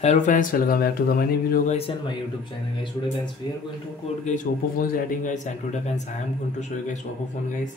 hello friends welcome back to the money video guys and my youtube channel guys. Today friends we are going to code guys oppo phone setting guys and today friends i am going to show you guys oppo phone guys.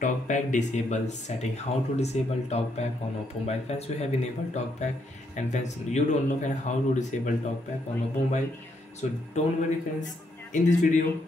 Talkback disable setting. How to disable talkback on oppo mobile? Friends you have enabled talkback and friends you don't know friends how to disable talkback on oppo mobile. So don't worry friends. In this video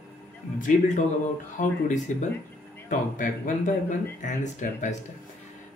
we will talk about how to disable talkback one by one and step by step.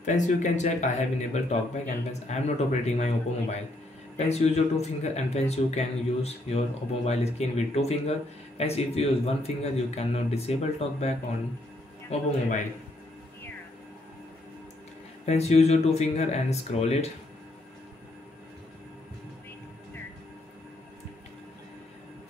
Friends you can check. I have enabled talkback and friends i am not operating my oppo mobile Friends use your two finger and friends you can use your mobile screen with two finger. as if you use one finger you cannot disable talkback on Oppo mobile. Friends use your two finger and scroll it.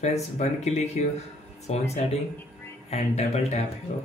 Friends one click here phone setting and double tap here.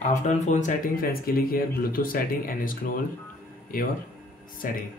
After on phone setting friends click here Bluetooth setting and scroll your setting.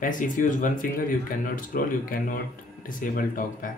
Friends, if you use one finger, you cannot scroll, you cannot disable talkback.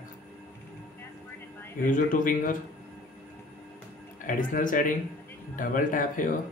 Use your two finger. Additional setting, double tap here.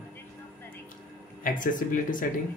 Accessibility setting.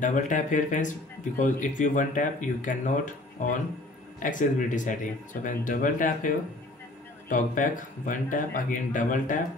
Double tap here friends because if you one tap you cannot on accessibility setting. So when double tap here, talkback, one tap again double tap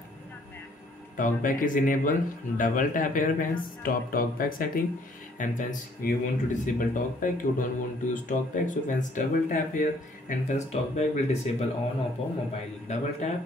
talkback is enabled. Double tap here friends. Stop talkback setting. And friends you want to disable talkback you don't want to use talkback. So friends double tap here. And friends talkback will disable on oppo mobile. Double tap.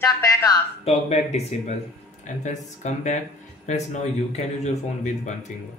Talkback off. Talkback disable. And friends come back. Friends now you can use your phone with one finger.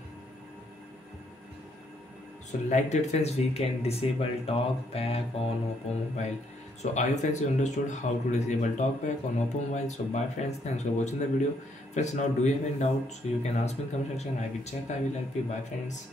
So like that friends we can disable talkback on oppo mobile so i hope friends you understood how to disable talkback on oppo mobile so bye friends. Thanks for watching the video. Friends now do you have any doubts? So you can ask me in comment section. I will check. I will help you. Bye friends